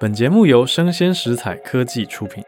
本节目由生鲜食材科技出品。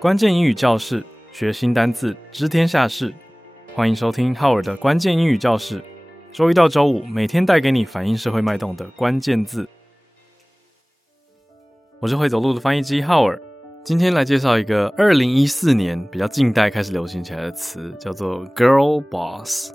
关键英语教室，学新单字，知天下事。欢迎收听浩尔的关键英语教室。周一到周五，每天带给你反映社会脉动的关键字。我是会走路的翻译机浩尔。今天来介绍一个二零一四年比较近代开始流行起来的词，叫做 “girl boss”。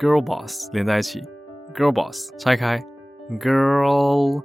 girl boss 连在一起，girl boss 拆开，girl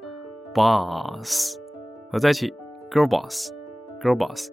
boss 合在一起，girl boss，girl boss。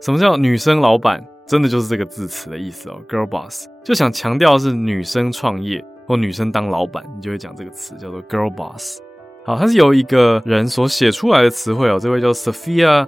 什么叫女生老板？真的就是这个字词的意思哦，girl boss 就想强调是女生创业或女生当老板，你就会讲这个词叫做 girl boss。好，它是由一个人所写出来的词汇哦，这位叫 Sophia。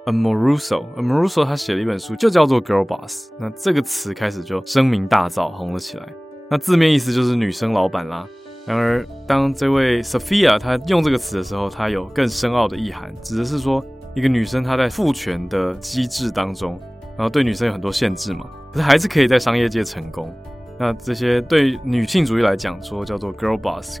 Amoruso，Amoruso 他写了一本书，就叫做《Girl Boss》。那这个词开始就声名大噪，红了起来。那字面意思就是女生老板啦。然而，当这位 Sophia 她用这个词的时候，她有更深奥的意涵，指的是说一个女生她在父权的机制当中，然后对女生有很多限制嘛，可是还是可以在商业界成功。那这些对女性主义来讲说叫做 Girl Boss，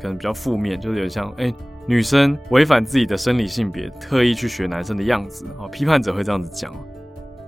可能比较负面，就是有点像哎。女生违反自己的生理性别，特意去学男生的样子，啊，批判者会这样子讲。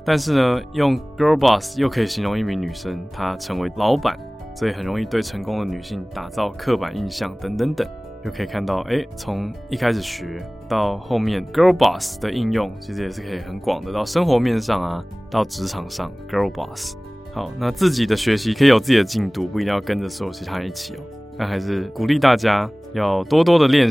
但是呢，用 girl boss 又可以形容一名女生，她成为老板，所以很容易对成功的女性打造刻板印象，等等等，就可以看到，哎，从一开始学到后面，girl boss 的应用其实也是可以很广的，到生活面上啊，到职场上，girl boss。好，那自己的学习可以有自己的进度，不一定要跟着所有其他人一起哦。但还是鼓励大家要多多的练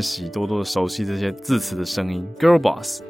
习，多多的熟悉这些字词的声音。Girl boss，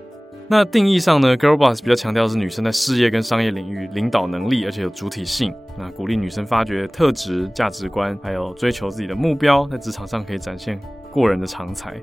那定义上呢，Girl boss 比较强调是女生在事业跟商业领域领导能力，而且有主体性。那鼓励女生发掘特质、价值观，还有追求自己的目标，在职场上可以展现过人的长才。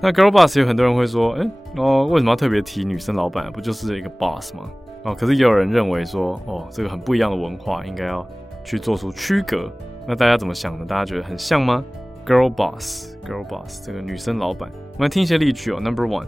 那 Girl boss 有很多人会说，哎，哦，为什么要特别提女生老板？不就是一个 boss 吗？哦，可是也有人认为说，哦，这个很不一样的文化，应该要去做出区隔。那大家怎么想呢？大家觉得很像吗？Girl boss，girl boss，这个女生老板。我们来听一些例句哦。Number one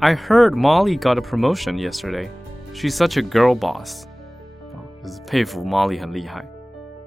one，I heard Molly got a promotion yesterday. She's such a girl boss。啊，就是佩服 Molly 很厉害。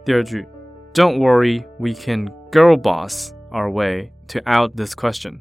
第二句，Don't worry, we can girl boss our way to out this question。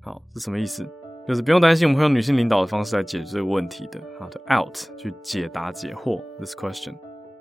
好，是什么意思？就是不用担心，我们会用女性领导的方式来解决这个问题的。好，to out 去解答解惑 this question。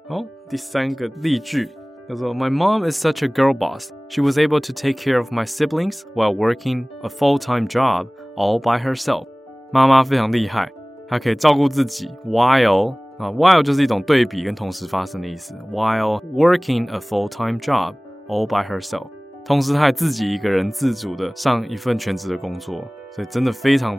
好，第三个例句。叫做 My mom is such a girl boss. She was able to take care of my siblings while working a full-time job all by herself. 妈妈非常厉害，她可以照顾自己 while 啊 while 就是一种对比跟同时发生的意思。While working a full-time job all by herself，同时她还自己一个人自主的上一份全职的工作，所以真的非常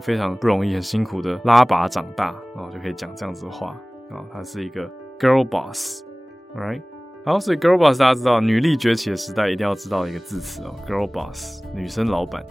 非常不容易，很辛苦的拉拔长大啊，就可以讲这样子的话啊。她是一个 girl boss，right？好，所以 girl boss 大家知道，女力崛起的时代一定要知道一个字词哦，girl boss，女生老板。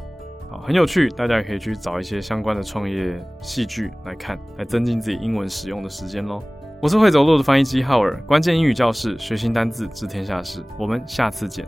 很有趣，大家也可以去找一些相关的创业戏剧来看，来增进自己英文使用的时间喽。我是会走路的翻译机浩尔，关键英语教室，学新单字，知天下事。我们下次见。